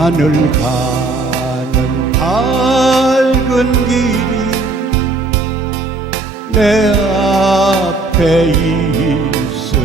하늘 가는 밝은 길이 내 앞에 있으니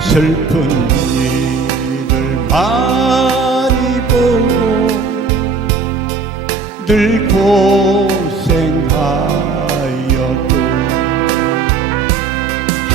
슬픈 일을 많이 보고 늘 고생하여도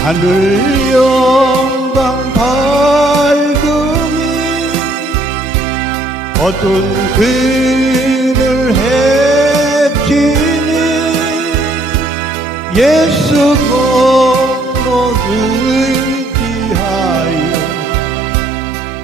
하늘 영광 밝 어두운 그늘 해지니 예수 공로 의지하여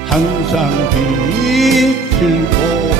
항상 빛을 보라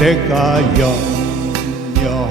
내가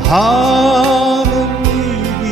염려하는 일이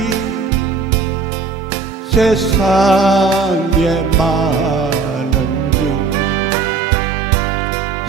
세상에 많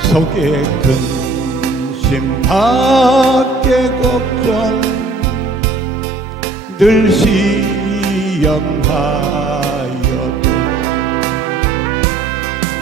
속에 근심 밖에 걱정. 늘 시험하여도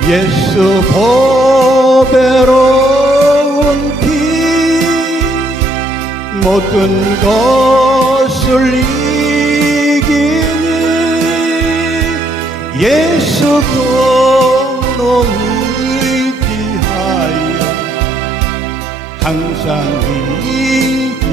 예수 보배로운 피 모든 것을 이기니 예수 공로 항상 이기리로다.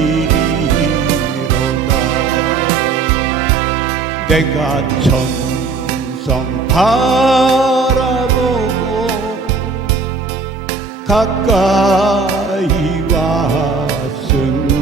내가 천성 바라보고 가까이 왔으니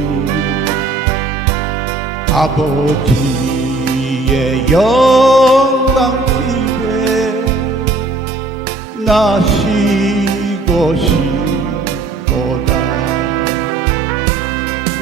아버지의 영광 집에 나 쉬고 싶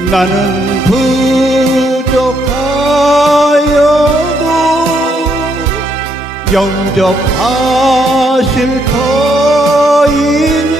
나는 부족하여도 영접하실 터이니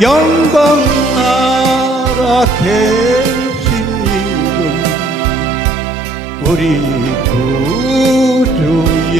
영광 나라 계신 이름 우리 구주의